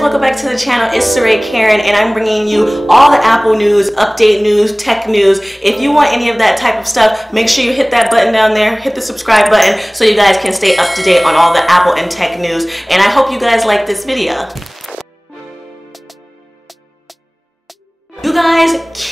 welcome back to the channel. It's Sarae Karyn and I'm bringing you all the Apple news, update news, tech news. If you want any of that type of stuff, make sure you hit that button down there, hit the subscribe button so you guys can stay up to date on all the Apple and tech news. And I hope you guys like this video.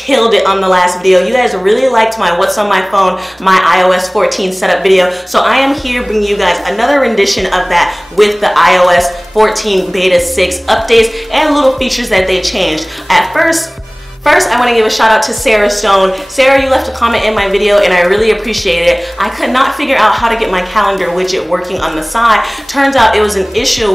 Killed it on the last video. You guys really liked my what's on my phone, my iOS 14 setup video. So I am here bringing you guys another rendition of that with the iOS 14 beta 6 updates and little features that they changed. At first, First, I want to give a shout out to Sarah Stone. Sarah, you left a comment in my video and I really appreciate it. I could not figure out how to get my calendar widget working on the side. Turns out it was an issue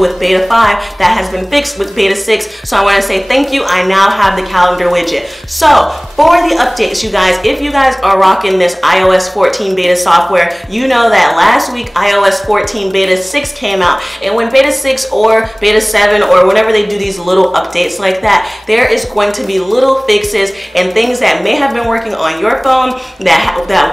with beta 5 that has been fixed with beta 6. So I want to say thank you. I now have the calendar widget. So for the updates, you guys, if you guys are rocking this iOS 14 beta software, you know that last week iOS 14 beta 6 came out. And when beta 6 or beta 7 or whenever they do these little updates like that, there is going to be little fixes and things that may have been working on your phone that, that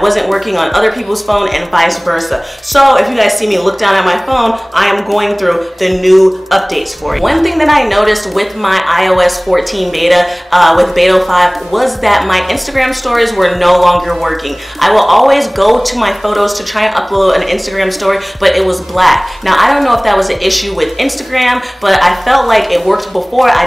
wasn't working on other people's phone and vice versa. So if you guys see me look down at my phone, I am going through the new updates for you. One thing that I noticed with my iOS 14 beta uh, with beta 5 was that my Instagram stories were no longer working. I will always go to my photos to try and upload an Instagram story, but it was black. Now I don't know if that was an issue with Instagram, but I felt like it worked before I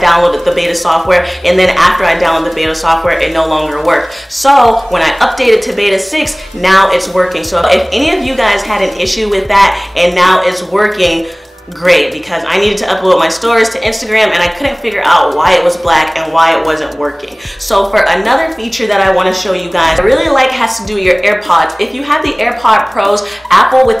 downloaded the beta software and then after I downloaded the beta software, it no longer worked. So when I updated to beta 6, now it's working. So if any of you guys had an issue with that and now it's working, great because I needed to upload my stories to Instagram and I couldn't figure out why it was black and why it wasn't working. So for another feature that I want to show you guys, I really like has to do with your AirPods. If you have the AirPod Pros, Apple with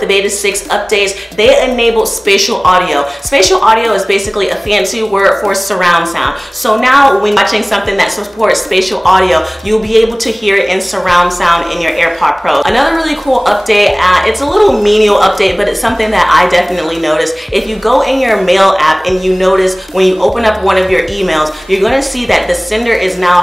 the Beta 6 updates, they enable spatial audio. Spatial audio is basically a fancy word for surround sound. So now when watching something that supports spatial audio, you'll be able to hear it in surround sound in your AirPod Pro. Another really cool update, uh, it's a little menial update, but it's something that I definitely noticed if you go in your mail app and you notice when you open up one of your emails, you're gonna see that the sender is now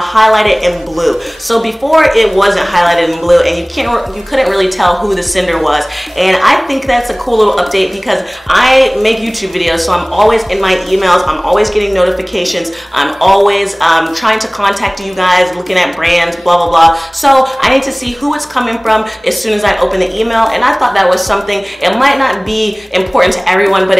highlighted in blue. So before it wasn't highlighted in blue and you can't, you couldn't really tell who the sender was. And I think that's a cool little update because I make YouTube videos, so I'm always in my emails, I'm always getting notifications, I'm always um, trying to contact you guys, looking at brands, blah, blah, blah. So I need to see who it's coming from as soon as I open the email. And I thought that was something, it might not be important to everyone, but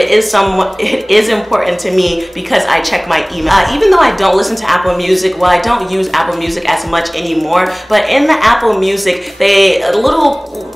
it is some it is important to me because I check my email. Uh, even though I don't listen to Apple Music, well, I don't use Apple Music as much anymore, but in the Apple Music, they a little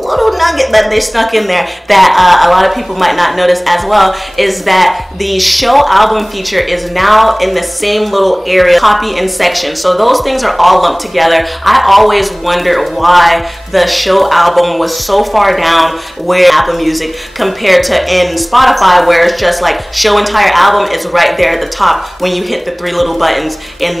little nugget that they snuck in there that uh, a lot of people might not notice as well is that the show album feature is now in the same little area, copy and section. So those things are all lumped together. I always wonder why the show album was so far down where Apple Music compared to in Spotify where it's just like show entire album is right there at the top when you hit the three little buttons in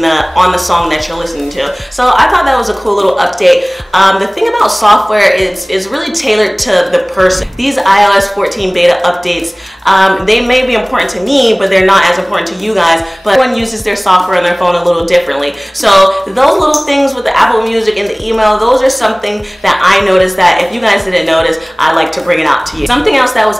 the on the song that you're listening to. So I thought that was a cool little update. Um, the thing about software is, is really tailored to the person. These iOS 14 beta updates um, they may be important to me, but they're not as important to you guys. But everyone uses their software on their phone a little differently. So those little things with the Apple Music and the email, those are something that I noticed that if you guys didn't notice, I like to bring it out to you. Something else that was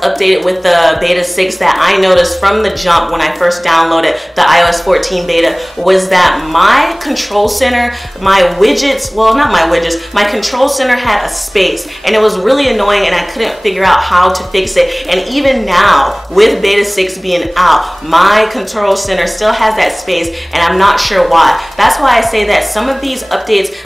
updated with the beta 6 that I noticed from the jump when I first downloaded the iOS 14 beta was that my control center, my widgets, well, not my widgets, my control center had a space and it was really annoying and I couldn't figure out how to fix it. And even now, with beta 6 being out, my control center still has that space and I'm not sure why. That's why I say that some of these updates,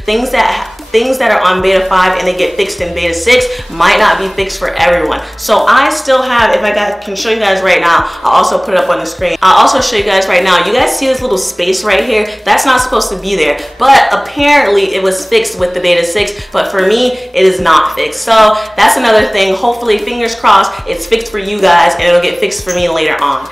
things that things that are on beta 5 and they get fixed in beta 6 might not be fixed for everyone. So I still have, if I can show you guys right now, I'll also put it up on the screen. I'll also show you guys right now. You guys see this little space right here? That's not supposed to be there, but apparently it was fixed with the beta 6, but for me, it is not fixed. So that's another thing. Hopefully, fingers crossed, it's fixed for you guys and it'll get fixed for me later on.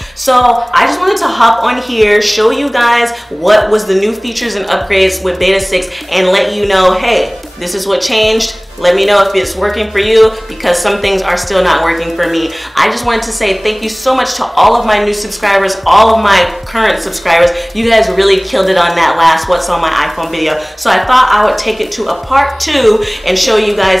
So I just wanted to hop on here, show you guys what was the new features and upgrades with beta 6 and let you know, hey, this is what changed let me know if it's working for you because some things are still not working for me. I just wanted to say thank you so much to all of my new subscribers, all of my current subscribers. You guys really killed it on that last what's on my iPhone video. So I thought I would take it to a part two and show you guys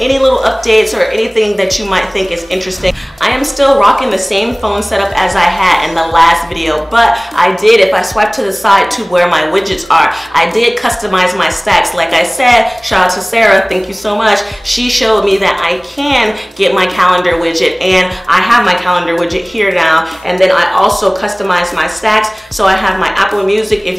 any little updates or anything that you might think is interesting. I am still rocking the same phone setup as I had in the last video, but I did, if I swipe to the side to where my widgets are, I did customize my stacks. Like I said, shout out to Sarah, thank you so much she showed me that I can get my calendar widget and I have my calendar widget here now. And then I also customized my stacks. So I have my Apple Music. If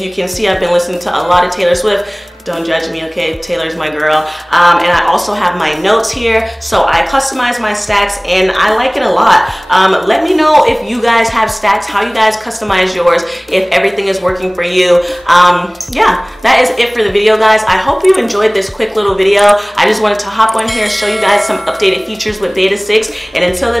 you can see, I've been listening to a lot of Taylor Swift don't judge me okay? Taylor's my girl. Um, and i also have my notes here so i customize my stacks and i like it a lot. Um, let me know if you guys have stacks how you guys customize yours if everything is working for you. Um, yeah that is it for the video guys. I hope you enjoyed this quick little video. I just wanted to hop on here and show you guys some updated features with beta 6 and until the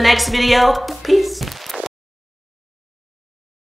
next video peace